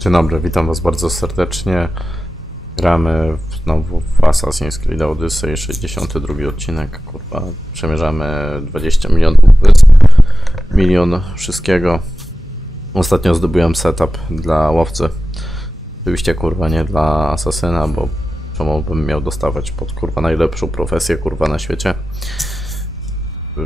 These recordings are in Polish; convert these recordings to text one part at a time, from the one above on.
Dzień dobry, witam was bardzo serdecznie. Gramy znowu w Assassin's Creed Odyssey, 62 odcinek, kurwa. Przemierzamy 20 milionów milion wszystkiego. Ostatnio zdobyłem setup dla łowcy. Oczywiście, kurwa, nie dla asasyna, bo czemu bym miał dostawać pod, kurwa, najlepszą profesję, kurwa, na świecie.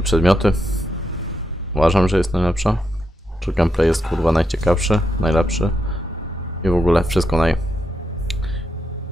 Przedmioty. Uważam, że jest najlepsza. Czy gameplay jest, kurwa, najciekawszy, najlepszy. I w ogóle wszystko naj...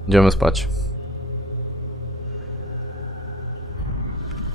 Idziemy spać.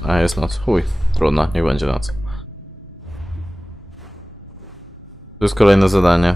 A, jest noc. Chuj. Trudno, niech będzie noc. Tu jest kolejne zadanie.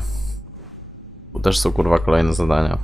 Tu też są kurwa kolejne zadania.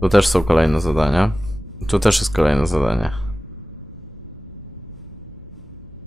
Tu też są kolejne zadania. Tu też jest kolejne zadanie.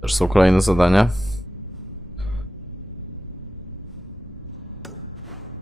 Też są kolejne zadania.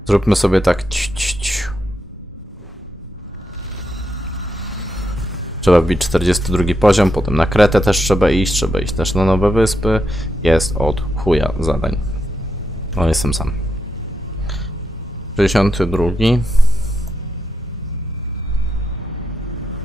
Zróbmy sobie tak. Ci, ci, ci. Trzeba wbić 42 poziom, potem na Kretę też trzeba iść, trzeba iść też na nowe wyspy. Jest od chuja zadań. O, jestem sam. 62.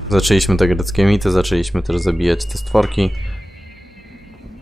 Zaczęliśmy te greckie mity, zaczęliśmy też zabijać te stworki.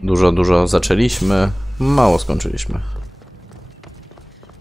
Dużo, dużo zaczęliśmy, mało skończyliśmy.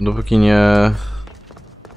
Dopóki nie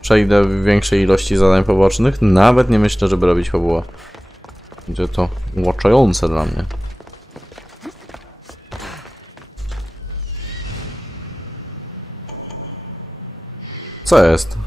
przejdę większej ilości zadań pobocznych, nawet nie myślę, żeby robić fabułę. Będzie to łaczające dla mnie. Co jest?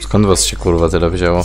Skąd was się kurwa tyle wzięło?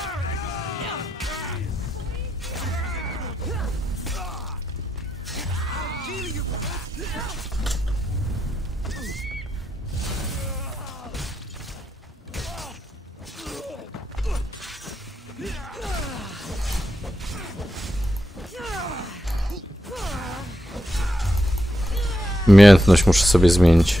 Umiejętność muszę sobie zmienić.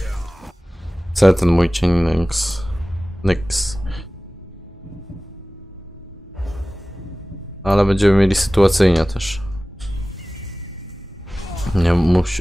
Co ten mój cień Nyx? Nyx. Ale będziemy mieli sytuacyjnie też. Nie,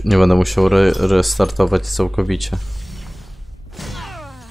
nie będę musiał re restartować całkowicie.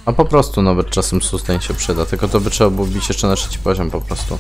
A po prostu nawet czasem sustain się przyda, tylko to by trzeba było bić jeszcze na trzeci poziom po prostu.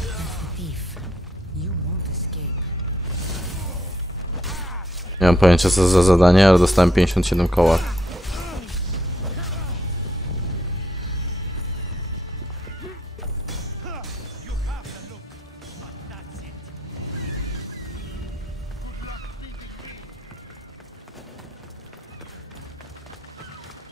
Nie mam pojęcia co za zadanie, ale dostałem 57 koła.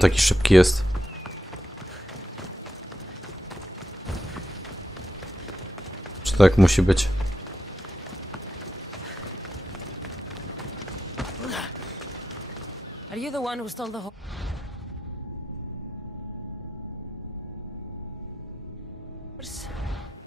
On taki szybki jest? Czy tak musi być? Are you the one who stole the?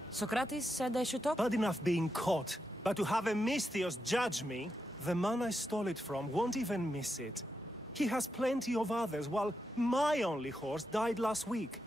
Socrates said I should talk. Bad enough being caught, but to have a Mystios judge me, the man I stole it from won't even miss it. He has plenty of others, while my only horse died last week.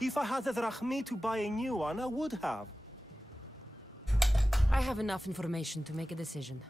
If I had the drachmi to buy a new one, I would have. I have enough information to make a decision.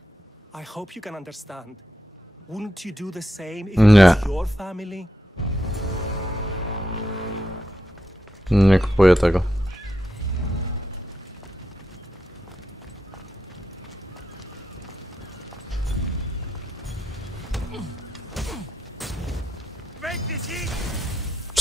I hope you can understand. Wouldn't you do the same if it Nie. was your family? Nie kupuję tego.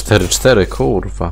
4-4, kurwa.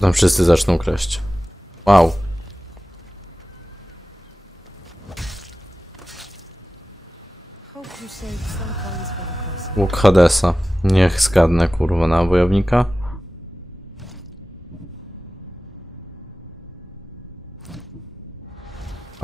Tam wszyscy zaczną kraść. Wow. Łuk Hadesa. Niech skadnę, kurwa, na wojownika.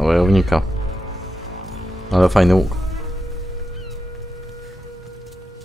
Na wojownika. Ale fajny łuk.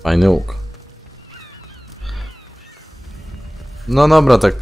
Fajny łuk. No dobra, tak,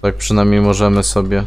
tak przynajmniej możemy sobie...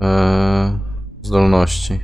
Eee, zdolności.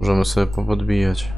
Możemy sobie popodbijać.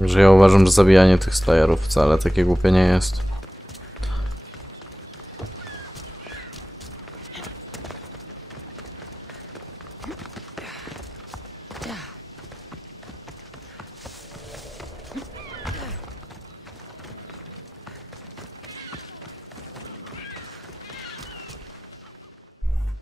Że ja uważam, że zabijanie tych slayerów wcale takie głupie nie jest.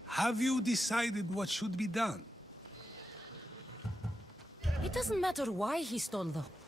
Have you decided what should be done? It doesn't matter why he stole the.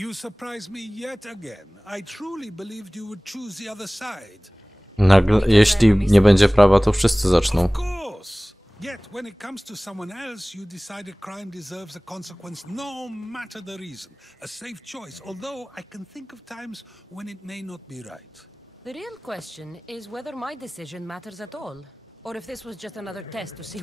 You surprise me yet again. I truly believed you would choose the other side. Nagle, jeśli nie będzie prawa, to wszyscy zaczną. Of course. Yet, when it comes to someone else, you decide a crime deserves a consequence no matter the reason. A safe choice, although I can think of times when it may not be right. The real question is whether my decision matters at all, or if this was just another test to see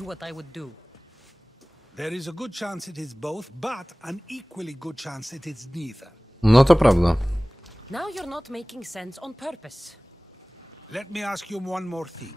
what I would do. There is a good chance it is both, but an equally good chance it is neither. No to prawda. Now you're not making sense on purpose. Let me ask you one more thing.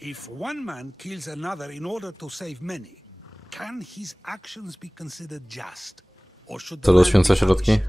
If one man kills another in order to save many, can his actions be considered just? Or should the Co do święca środki?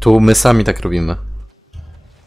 Tu my sami tak robimy.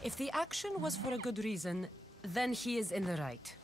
If the action was for a good reason, then he is in the right.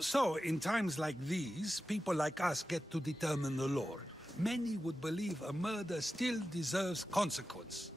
So, in times like these, people like us get to determine the law. Many would believe a murder still deserves consequence.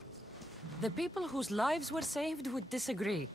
The people whose lives were saved would disagree.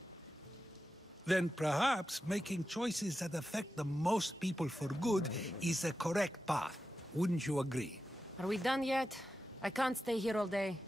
Then perhaps making choices that affect the most people for good is a correct path. Wouldn't you agree? Are we done yet? I can't stay here all day.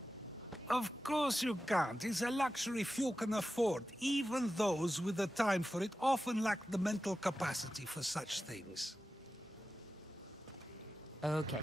Of course you can't. It's a luxury few can afford. Even those with the time for it often lack the mental capacity for such things. Okay.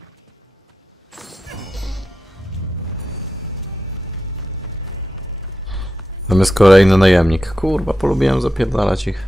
Tam jest kolejny najemnik. Kurwa, polubiłem zapierdalać ich.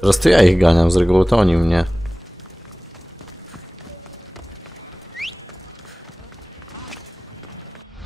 Teraz to ja ich ganiam, z reguły to oni mnie.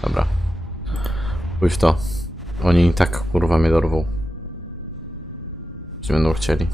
Dobra. Pójdź to. Oni i tak kurwa mnie dorwą. Jeśli będą chcieli.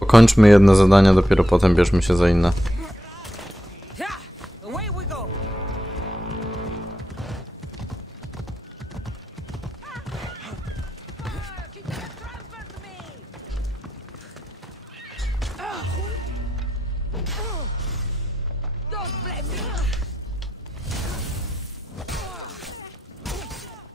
Pokończmy jedne zadania, dopiero potem bierzmy się za inne.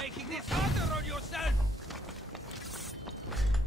making this harder on yourself!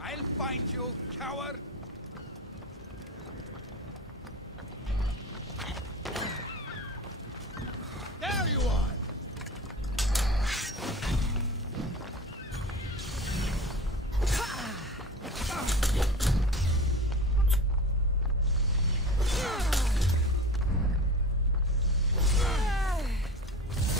I'll find you, coward!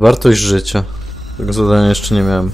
Wartość życia. Tego zadania jeszcze nie miałem.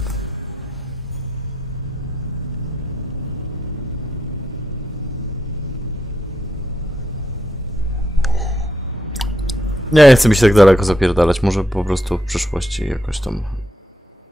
Nie, nie chcę mi się tak daleko zapierdalać. Może po prostu w przyszłości jakoś tam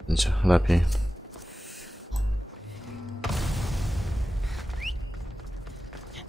będzie lepiej.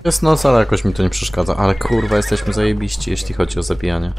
Jest noc, ale jakoś mi to nie przeszkadza. Ale kurwa, jesteśmy zajebiści, jeśli chodzi o zabijanie.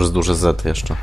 Przez duże Z jeszcze.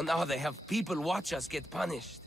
So now they have people watch us get punished.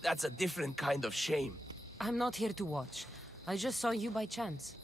That's a different kind of shame. I'm not here to watch. I just saw you by chance.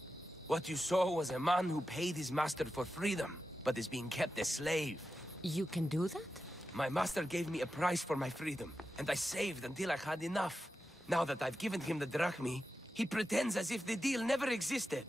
What you saw was a man who paid his master for freedom, but is being kept a slave. You can do that? My master gave me a price for my freedom, and I saved until I had enough. Now that I've given him the drachmi, he pretends as if the deal never existed.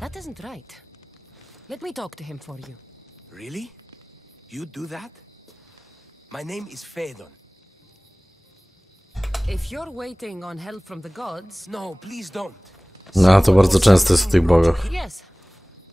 That isn't right. Let me talk to him for you. Really? You do that? My name is Phaedon. If you're waiting on help from the gods, No, please don't. No, to bardzo często jest w tych bogach. yes,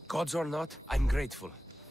Gods or not, I'm grateful.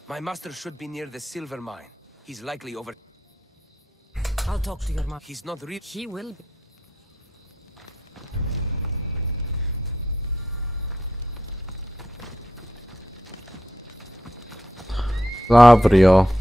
My master should be near the silver mine. He's likely over... I'll talk to your mom. He's not real... He will be. Labrio.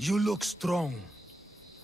You look strong.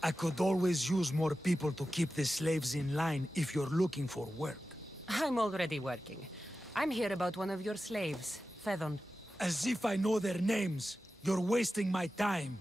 I could always use more people to keep the slaves in line if you're looking for work. I'm already working. I'm here about one of your slaves, Fedon. As if I know their names. You're wasting my time.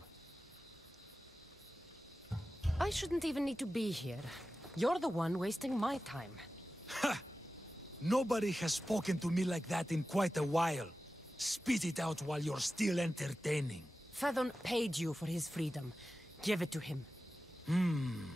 I shouldn't even need to be here. You're the one wasting my time. Ha! Nobody has spoken to me like that in quite a while. Spit it out while you're still entertaining. Fedon paid you for his freedom. Give it to him. Hmm.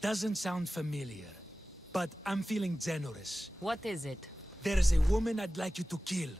Doesn't sound familiar. But I'm feeling generous. What is it? There's a woman I'd like you to kill.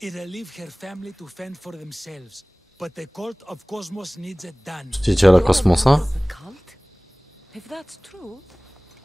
It'll leave her family to fend for themselves. But the cult of Cosmos needs it done. Czciciele You're a kosmosa? the cult? If that's true,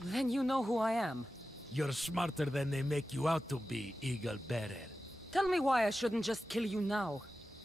then you know who I am. You're smarter than they make you out to be, Eagle Bearer. Tell me why I shouldn't just kill you now.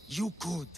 You could.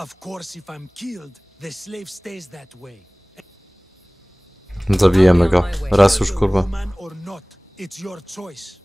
Of course, if I'm killed, the slave stays that way. Zabijemy go. Raz już, kurwa. Woman or not, it's your choice.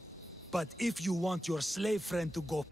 But if you want your slave friend to go,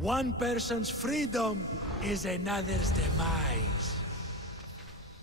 one person's freedom is another's demise.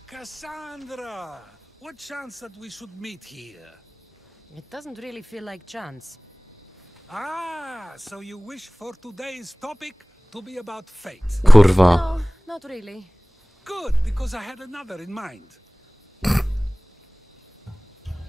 Cassandra! What chance that we should meet here? It doesn't really feel like chance. Ah, so you wish for today's topic to be about fate. Kurwa. No, not really. Good, because I had another in mind.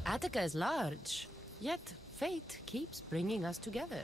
Attica is large, yet fate keeps bringing us together.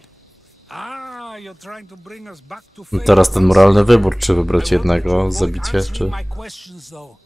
Ah, you're trying to bring us back to I fate. Teraz ten moralny wybór, czy wybrać jednego, zabicie, czy... my questions, though.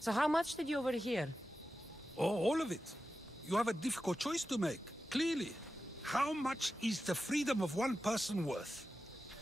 So how much did you overhear? Oh, all of it. You have a difficult choice to make, clearly. How much is the freedom of one person worth?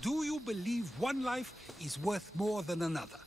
Do you believe one life is worth more than another?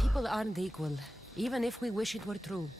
People aren't equal, even if we wish it were true.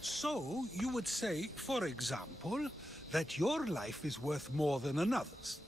So, you would say, for example, that your life is worth more than another's.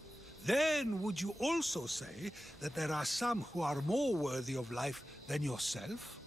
Then, would you also say that there are some who are more worthy of life than yourself?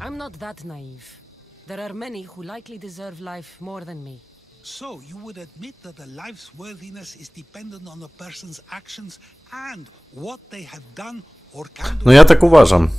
I'm not that naive. There are many who likely deserve life more than me. So, you would admit that a life's worthiness is dependent on a person's actions and what they have done or can do. No ja tak uważam.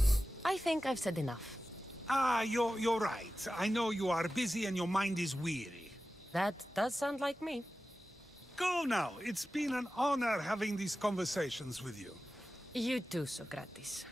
I think I've said enough. Ah, you're, you're right. I know you are busy and your mind is weary. That does sound like me. Go now. It's been an honor having these conversations with you. You too, Socrates.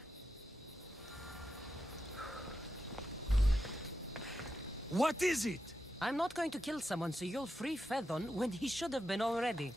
What is it? I'm not going to kill someone so you'll free Fedon when he should have been already.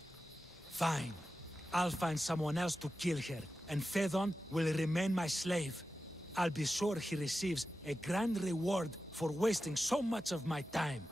Fine. I'll find someone else to kill her, and Fedon will remain my slave. I'll be sure he receives a grand reward for wasting so much of my time.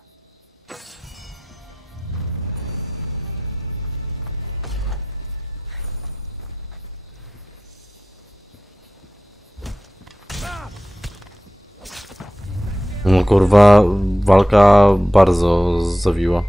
Kurwa, walka bardzo zawiła.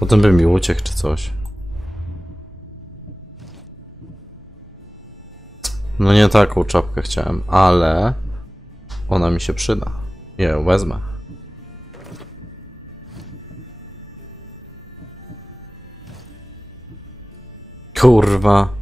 Potem by mi uciekł czy coś. No nie taką czapkę chciałem, ale ona mi się przyda. Nie, ją wezmę. Kurwa.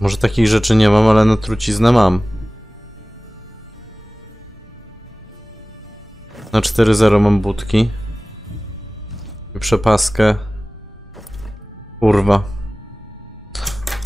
Może takich rzeczy nie mam, ale na truciznę mam. Na 4-0 mam budki. I przepaskę. Kurwa.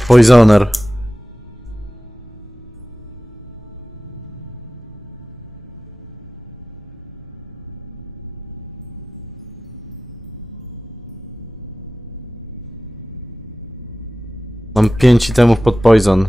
Poisoner. Mam 5 itemów pod poison.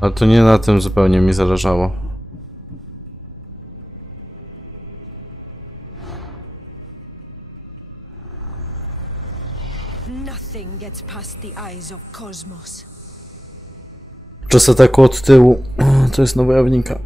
Ale to nie na tym zupełnie mi zależało. Czas ataku od tyłu. To jest nowa jawnika.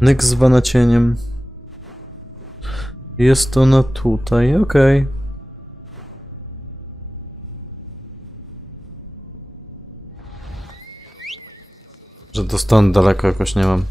Nyx zwana cieniem. Jest ona tutaj, okej. Że to stąd daleko jakoś nie mam.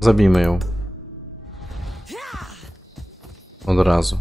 Zabijmy ją. Od razu.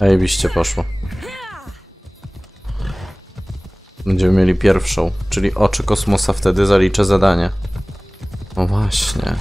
Zajebiście poszło. Będziemy mieli pierwszą, czyli oczy kosmosa wtedy zaliczę zadanie. O właśnie.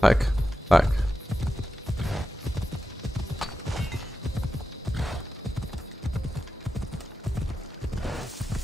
Tak, tak.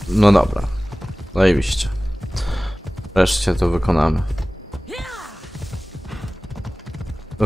No dobra. Zajebiście. Wreszcie to wykonamy.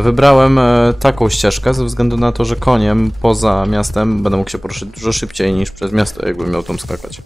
Wybrałem e, taką ścieżkę ze względu na to, że koniem poza miastem będę mógł się poruszyć dużo szybciej niż przez miasto, jakbym miał tam skakać.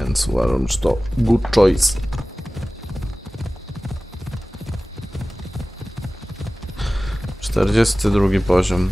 Więc uważam, że to good choice. Czterdziesty drugi poziom.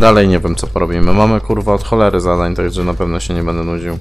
Dalej nie wiem co porobimy. Mamy kurwa od cholery zadań, także na pewno się nie będę nudził.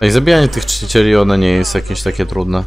Ej, zabijanie tych czcicieli, one nie jest jakieś takie trudne.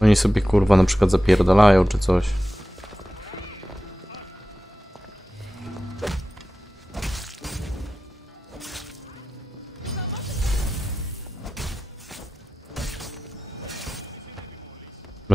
Oni sobie kurwa na przykład zapierdalają czy coś.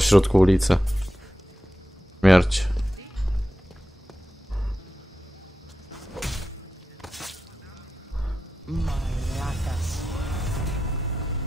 Środku ulicy. Śmierć.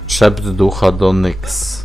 Szept ducha do Nyx.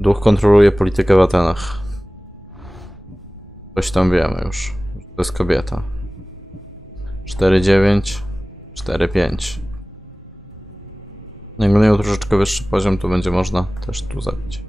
Duch kontroluje politykę w Atenach. Coś tam wiemy już. To jest kobieta. 4-9, 4-5. Jak będę miał troszeczkę wyższy poziom, to będzie można też tu zabić.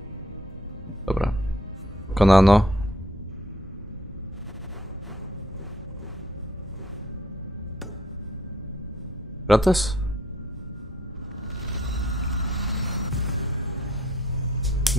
Dobra. Konano. Gratis?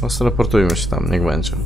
No, teleportujmy się tam, niech będzie.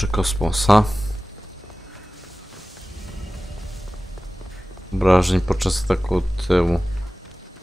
Czy kosmosa? Obrażeń podczas ataku tyłu.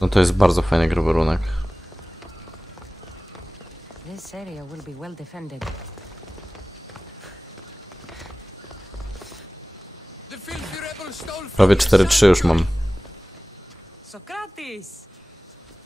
No to jest bardzo fajny groborunek. This area will be well defended. The filthy rebels stole from Prawie your 4-3 już mam. Socrates!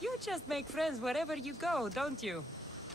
You just make friends wherever you go, don't you?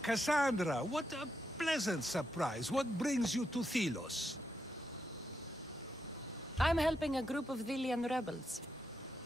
Cassandra, what a pleasant surprise. What brings you to Thelos? I'm helping a group of Thilian rebels.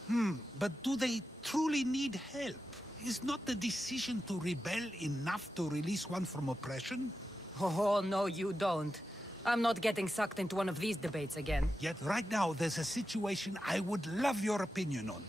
Hmm, but do they truly need help? Is not the decision to rebel enough to release one from oppression? Oh, no, you don't. I'm not getting sucked into one of these debates again. Yet right now there's a situation I would love your opinion on.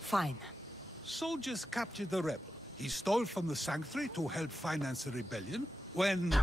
Fine. Soldiers captured the rebel. He stole from the sanctuary to help finance the rebellion.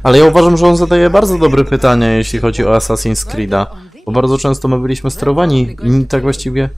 Ale ja uważam, że on zadaje bardzo dobre pytania, jeśli chodzi o Assassin's Creed'a. Bo bardzo często my byliśmy sterowani i tak właściwie...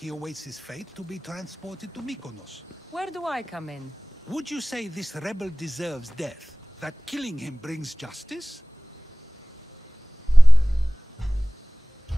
He awaits his fate to be transported to Mykonos. Where do I come in? Would you say this rebel deserves death? That killing him brings justice?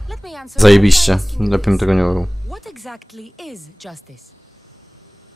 Let me answer Zajebiście. Lepiej bym tego nie mówił. What exactly is justice?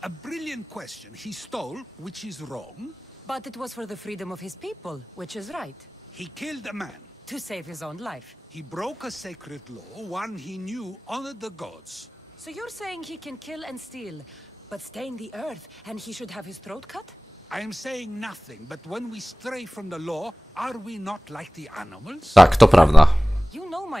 A brilliant question. He stole, which is wrong. But it was for the freedom of his people, which is right. He killed a man. To save his own life. He broke a sacred law, one he knew honored the gods. So you're saying he can kill and steal, but stain the earth, and he should have his throat cut? I am saying nothing, but when we stray from the law, are we not like the animals? Tak, to prawda. You know my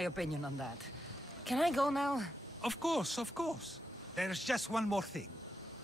opinion on that. Can I go now? Of course, of course. There's just one more thing.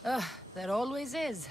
Ugh, there always is.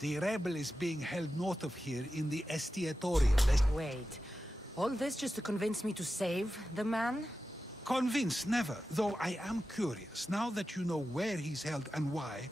The rebel is being held north of here in the Estiatorium. Wait. All this just to convince me to save the man? Convince, never. Though I am curious, now that you know where he's held and why,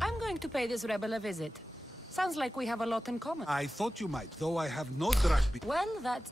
I'm going to pay this rebel a visit. Sounds like we have a lot in common. I thought you might, though I have no drug. Well, that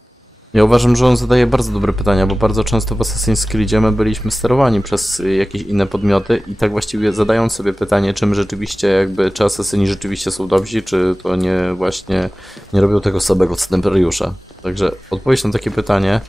Ja uważam, że on zadaje bardzo dobre pytania, bo bardzo często w Assassin's Creedzie my byliśmy sterowani przez jakieś inne podmioty i tak właściwie zadając sobie pytanie, czym rzeczywiście jakby, czy asesyni rzeczywiście są dobrzy, czy to nie właśnie nie robią tego samego co templariusze. Także odpowiedź na takie pytanie,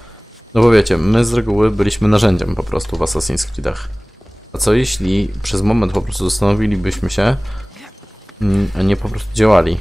no bo wiecie, my z reguły byliśmy narzędziem po prostu w Assassin's Creedach. A co jeśli przez moment po prostu zastanowilibyśmy się, mm, a nie po prostu działali?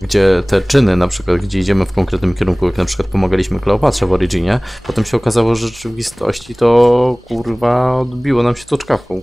Gdzie te czyny, na przykład, gdzie idziemy w konkretnym kierunku, jak na przykład pomagaliśmy Kleopatrze w Originie, potem się okazało, że w rzeczywistości to kurwa odbiło nam się to czkawką.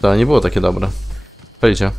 To nie było takie dobre. Wejdzie.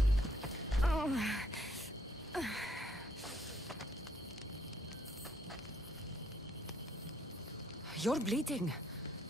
you're bleeding.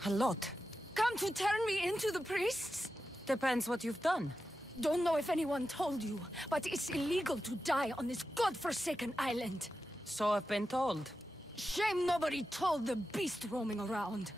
A lot. Come to turn me into the priests? Depends what you've done. Don't know if anyone told you, but it's illegal to die on this godforsaken island. So I've been told. Shame nobody told the beast roaming around.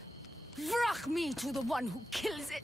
Vrach me to the one who kills it.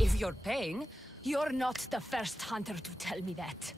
If you're paying, You're not the first hunter to tell me that.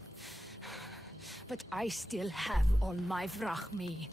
But I still have all my vrach me.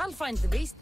I'll find the beast.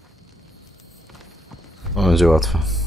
To będzie łatwe.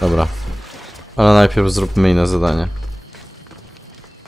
Dobra. Ale najpierw zróbmy inne zadanie.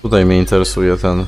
Tutaj mnie interesuje ten...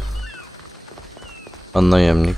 Pan najemnik.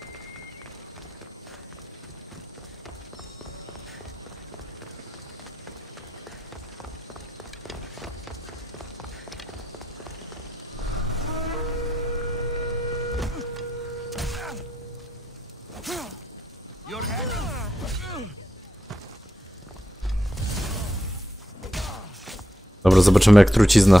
Dobra, zobaczymy jak trucizna.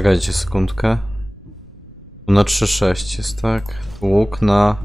Czekajcie sekundkę. Tu na 3-6 jest, tak? Łuk na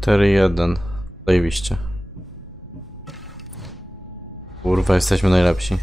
4-1. Zajebiście. Kurwa, jesteśmy najlepsi.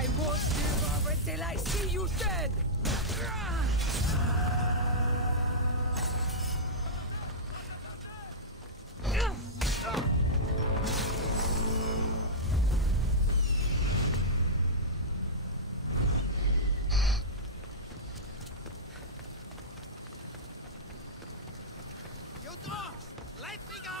Dogs! Let me go!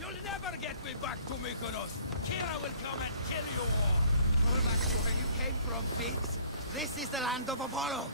You'll never get me back to Mykonos! Kira will come and kill you all! Go back to where you came from, pigs! This is the land of Apollo!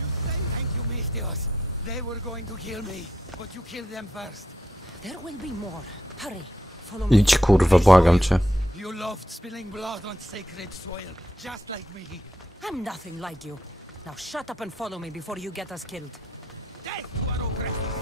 You say thank you, Misthios. They were going to kill me, but you killed them first. There will be more. Hurry, follow me. Idź kurwa, błagam cię. You loved spilling blood on sacred soil, just like me. I'm nothing like you. Now shut up and follow me before you get us killed. Death to our oppressors!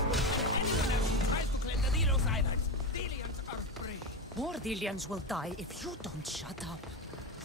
Anyone else who tries to claim the Delos Islands, Delians are free! More Delians will die if you don't shut up.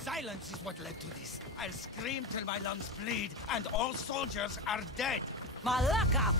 Silence is what led to this. I'll scream till my lungs bleed, and all soldiers are dead. Malaka!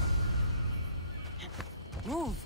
Move.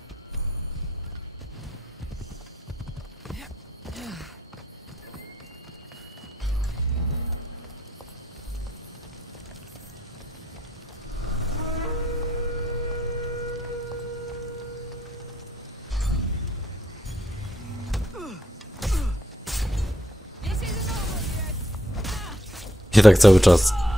I tak cały czas.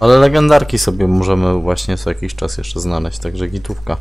Ale legendarki sobie możemy właśnie co jakiś czas jeszcze znaleźć, także gitówka.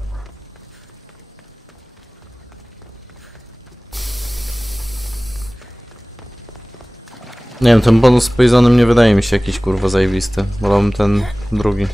Nie wiem, ten bonus z Poisonem nie wydaje mi się jakiś kurwa zajebisty. Wolałbym ten drugi.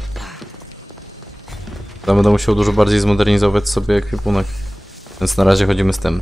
Tam będę musiał dużo bardziej zmodernizować sobie ekwipunek. Więc na razie chodzimy z tym.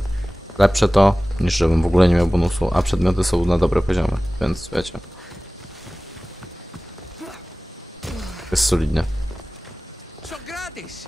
Lepsze to, niż żebym w ogóle nie miał bonusu, a przedmioty są na dobre poziomy, więc wiecie. Jest solidnie. So gratis.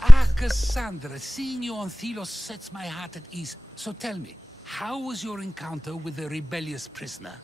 Ah, Cassandra, seeing you on Thelos sets my heart at ease. So tell me, how was your encounter with the rebellious prisoner?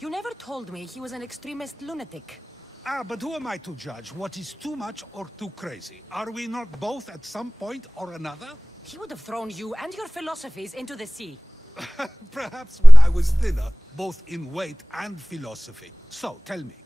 You never told me he was an extremist lunatic. Ah, but who am I to judge what is too much or too crazy? Are we not both at some point or another? He would have thrown you and your philosophies into the sea. Perhaps when I was thinner, both in weight and philosophy. So, tell me,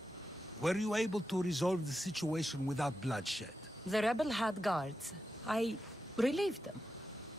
were you able to resolve the situation without bloodshed? The rebel had guards. I relieved them.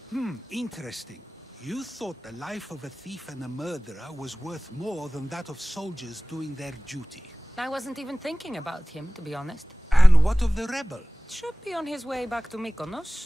Hmm, interesting. You thought the life of a thief and a murderer was worth more than that of soldiers doing their duty. I wasn't even thinking about him, to be honest. And what of the rebel?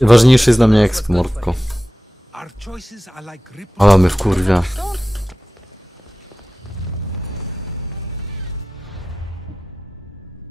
Ważniejszy jest dla mnie exp, mordko. Our choices are like ripples. Ale my wkurwia.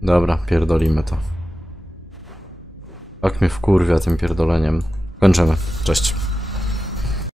Dobra, pierdolimy to. Tak mnie wkurwia tym pierdoleniem. Kończymy. Cześć.